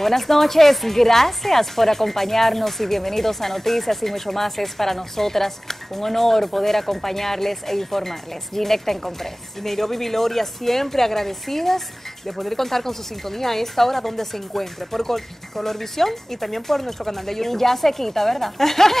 buenas noches, gracias por acompañarnos y bienvenidos a Noticias y mucho más. Es para nosotras un honor poder acompañarles e informarles. Ginecta en Comprés. Nairobi Viloria, siempre agradecidas de poder contar con su sintonía a esta hora donde se encuentre, por Colorvisión y también por nuestro canal de YouTube. Y ya se quita, ¿verdad?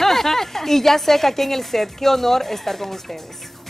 y ya seca aquí en el set. Qué honor estar con ustedes.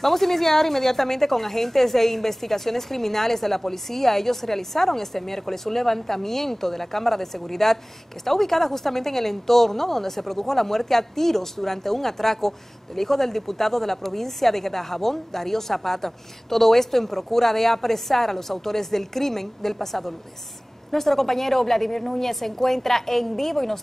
Vamos a iniciar inmediatamente con agentes de investigaciones criminales de la policía. Ellos realizaron este miércoles un levantamiento de la Cámara de Seguridad que está ubicada justamente en el entorno donde se produjo la muerte a tiros durante un atraco del hijo del diputado de la provincia de Dajabón, Darío Zapata. Todo esto en procura de apresar a los autores del crimen del pasado lunes. Nuestro compañero Vladimir Núñez se encuentra en vivo y nos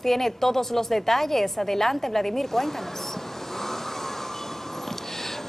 tiene todos los detalles. Adelante, Vladimir, cuéntanos.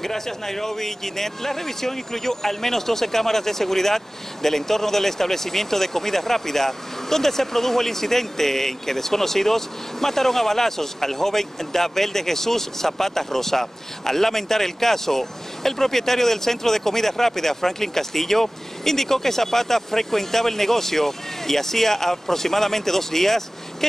Gracias Nairobi Ginette. La revisión incluyó al menos 12 cámaras de seguridad del entorno del establecimiento de comida rápida, donde se produjo el incidente en que desconocidos mataron a balazos al joven Dabel de Jesús Zapata Rosa. Al lamentar el caso, el propietario del centro de comida rápida, Franklin Castillo, indicó que Zapata frecuentaba el negocio y hacía aproximadamente dos días que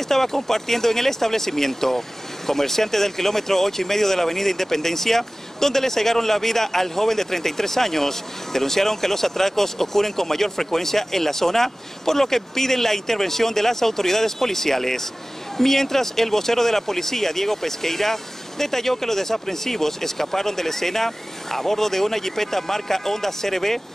estaba compartiendo en el establecimiento. Comerciantes del kilómetro 8 y medio de la avenida Independencia donde le cegaron la vida al joven de 33 años. Denunciaron que los atracos ocurren con mayor frecuencia en la zona, por lo que piden la intervención de las autoridades policiales. Mientras el vocero de la policía, Diego Pesqueira, detalló que los desaprensivos escaparon de la escena a bordo de una jipeta marca Honda CRB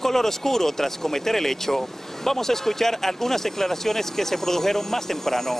color oscuro tras cometer el hecho. Vamos a escuchar algunas declaraciones que se produjeron más temprano.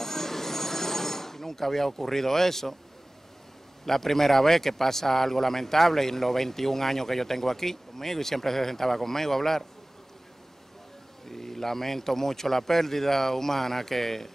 Nunca había ocurrido eso la primera vez que pasa algo lamentable en los 21 años que yo tengo aquí conmigo y siempre se sentaba conmigo a hablar. Y lamento mucho la pérdida humana que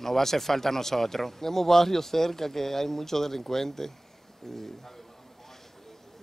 nos va a hacer falta a nosotros. Tenemos barrios cerca que hay muchos delincuentes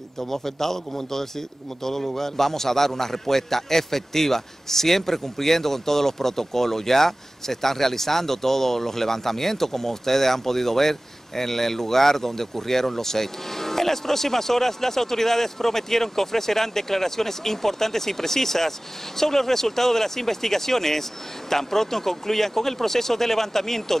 estamos afectados como en todo el, como todos los lugares. Vamos a dar una respuesta efectiva, siempre cumpliendo con todos los protocolos. Ya se están realizando todos los levantamientos, como ustedes han podido ver en el lugar donde ocurrieron los hechos. En las próximas horas, las autoridades prometieron que ofrecerán declaraciones importantes y precisas sobre los resultados de las investigaciones, tan pronto concluyan con el proceso de levantamiento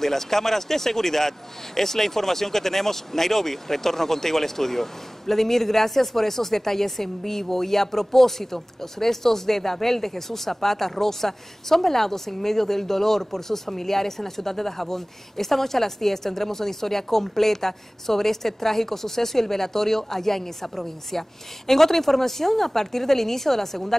de las cámaras de seguridad. Es la información que tenemos. Nairobi, retorno contigo al estudio. Vladimir, gracias por esos detalles en vivo. Y a propósito, los restos de Dabel de Jesús Zapata Rosa son velados en medio del dolor por sus familiares en la ciudad de Dajabón. Esta noche a las 10 tendremos una historia completa sobre este trágico suceso y el velatorio allá en esa provincia. En otra información, a partir del inicio de la segunda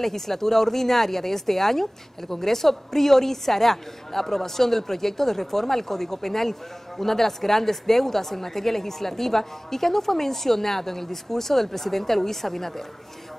legislatura ordinaria de este año, el Congreso priorizará la aprobación del proyecto de reforma al Código Penal, una de las grandes deudas en materia legislativa y que no fue mencionado en el discurso del presidente Luis Abinader.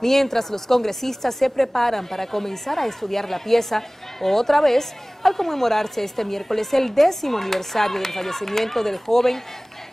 Mientras los congresistas se preparan para comenzar a estudiar la pieza, otra vez, al conmemorarse este miércoles el décimo aniversario del fallecimiento del joven,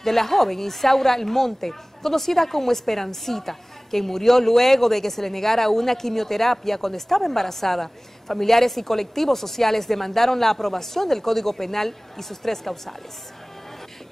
de la joven Isaura Almonte, conocida como Esperancita, quien murió luego de que se le negara una quimioterapia cuando estaba embarazada. Familiares y colectivos sociales demandaron la aprobación del Código Penal y sus tres causales.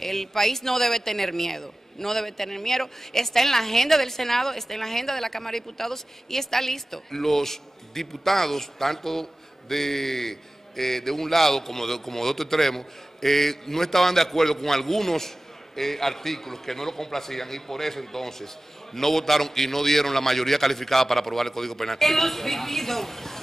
El país no debe tener miedo no debe tener miedo. Está en la agenda del Senado, está en la agenda de la Cámara de Diputados y está listo. Los diputados, tanto de, eh, de un lado como de, como de otro extremo, eh, no estaban de acuerdo con algunos eh, artículos que no lo complacían y por eso entonces no votaron y no dieron la mayoría calificada para aprobar el Código Penal. Hemos vivido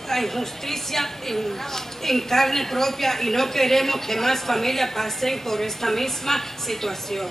la injusticia en, en carne propia y no queremos que más familias pasen por esta misma situación.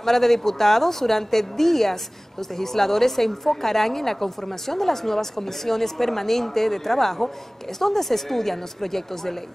Cámara de Diputados, durante días los legisladores se enfocarán en la conformación de las nuevas comisiones permanentes de trabajo, que es donde se estudian los proyectos de ley.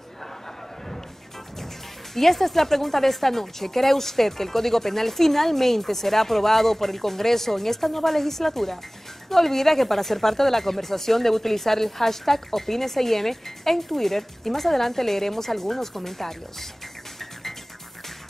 Y esta es la pregunta de esta noche. ¿Cree usted que el Código Penal finalmente será aprobado por el Congreso en esta nueva legislatura? No olvide que para ser parte de la conversación debe utilizar el hashtag OpíneSIM en Twitter y más adelante leeremos algunos comentarios.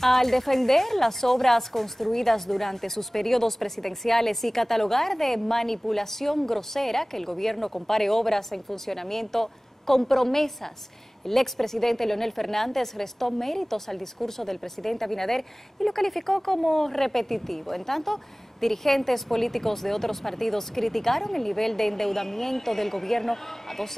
Al defender las obras construidas durante sus periodos presidenciales y catalogar de manipulación grosera que el gobierno compare obras en funcionamiento con promesas, el expresidente Leonel Fernández restó méritos al discurso del presidente Abinader y lo calificó como repetitivo. En tanto, Dirigentes políticos de otros partidos criticaron el nivel de endeudamiento del gobierno a dos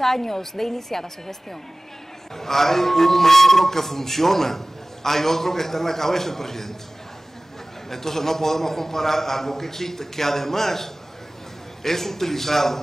años de iniciada su gestión. Hay un metro que funciona, hay otro que está en la cabeza del presidente. Entonces no podemos comparar algo que existe, que además es utilizado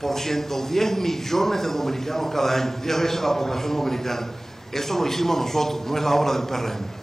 por 110 millones de dominicanos cada año, 10 veces la población dominicana. Eso lo hicimos nosotros, no es la obra del PRM.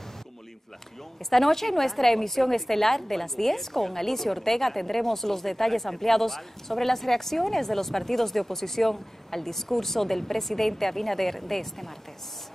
Esta noche en nuestra emisión estelar de las 10 con Alicia Ortega tendremos los detalles ampliados sobre las reacciones de los partidos de oposición al discurso del presidente Abinader de este martes.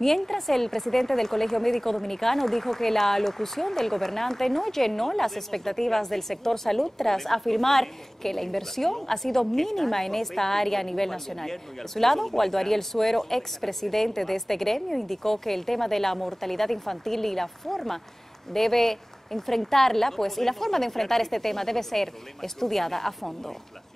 Mientras el presidente del Colegio Médico Dominicano dijo que la locución del gobernante no llenó las expectativas del sector salud tras afirmar que la inversión ha sido mínima en esta área a nivel nacional. De su lado, Waldo Ariel Suero, expresidente de este gremio, indicó que el tema de la mortalidad infantil y la forma debe enfrentarla, pues, y la forma de enfrentar este tema debe ser estudiada a fondo.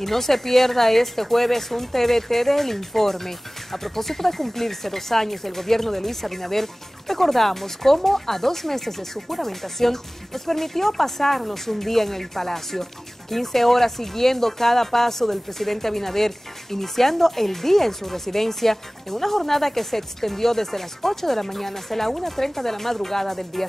Y no se pierda este jueves un TVT del informe. A propósito de cumplirse dos años del gobierno de Luis Abinader, recordamos cómo a dos meses de su juramentación nos permitió pasarnos un día en el Palacio. 15 horas siguiendo cada paso del presidente Abinader, iniciando el día en su residencia en una jornada que se extendió desde las 8 de la mañana hasta la 1.30 de la madrugada del día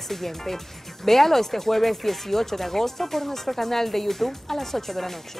siguiente. Véalo este jueves 18 de agosto por nuestro canal de YouTube a las 8 de la noche.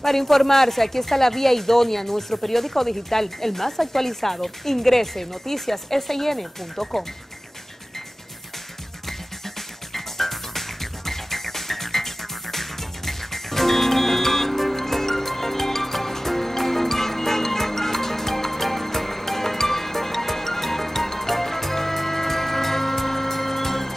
Para informarse, aquí está la vía idónea, nuestro periódico digital, el más actualizado. Ingrese noticiassin.com.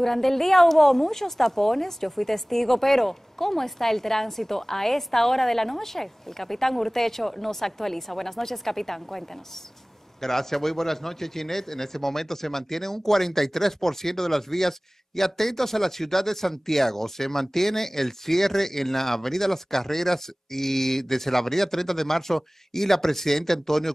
Durante el día hubo muchos tapones, yo fui testigo, pero ¿cómo está el tránsito a esta hora de la noche? El capitán Urtecho nos actualiza. Buenas noches, capitán, cuéntenos. Gracias, muy buenas noches, Ginette. En este momento se mantiene un 43% de las vías y atentos a la ciudad de Santiago. Se mantiene el cierre en la Avenida Las Carreras y desde la Avenida 30 de Marzo y la Presidenta Antonio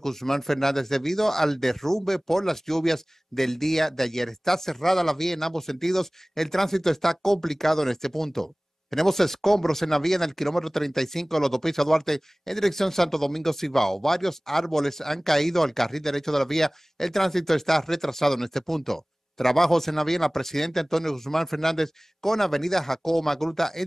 Guzmán Fernández debido al derrumbe por las lluvias del día de ayer. Está cerrada la vía en ambos sentidos. El tránsito está complicado en este punto. Tenemos escombros en la vía en el kilómetro 35 de la autopista Duarte en dirección Santo Domingo Cibao. Varios árboles han caído al carril derecho de la vía. El tránsito está retrasado en este punto. Trabajos en la vía en la Presidenta Antonio Guzmán Fernández con Avenida Jacobo Magruta en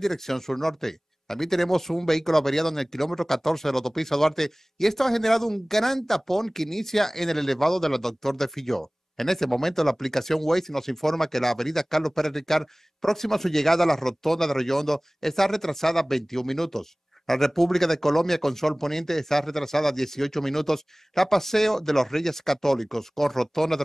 dirección sur-norte. También tenemos un vehículo averiado en el kilómetro 14 de la autopista Duarte y esto ha generado un gran tapón que inicia en el elevado de la Doctor de Filló. En este momento, la aplicación Waze nos informa que la avenida Carlos Pérez Ricard, próxima a su llegada a la rotonda de Rollondo, está retrasada 21 minutos. La República de Colombia con Sol Poniente está retrasada 18 minutos. La Paseo de los Reyes Católicos con Rotonda de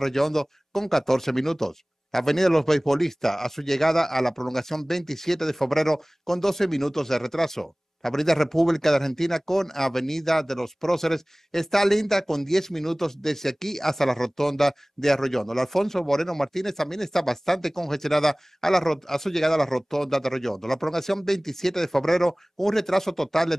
Rollondo con 14 minutos. La Avenida de los Beisbolistas a su llegada a la prolongación 27 de febrero con 12 minutos de retraso. Avenida República de Argentina con Avenida de los Próceres está lenta con 10 minutos desde aquí hasta la rotonda de Arroyondo. La Alfonso Moreno Martínez también está bastante congestionada a, la, a su llegada a la rotonda de Arroyondo. La prolongación 27 de febrero un retraso total de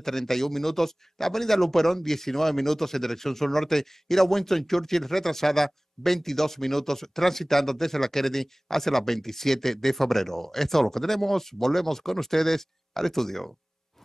31 minutos. La Avenida Luperón 19 minutos en dirección sur-norte y la Winston Churchill retrasada 22 minutos transitando desde la Kennedy hacia la 27 de febrero. Esto es lo que tenemos. Volvemos con ustedes al estudio.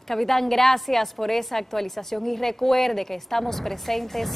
Capitán, gracias por esa actualización y recuerde que estamos presentes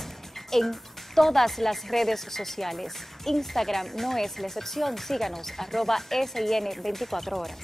en todas las redes sociales. Instagram no es la excepción. Síganos, arroba SIN 24 horas.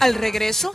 Al regreso,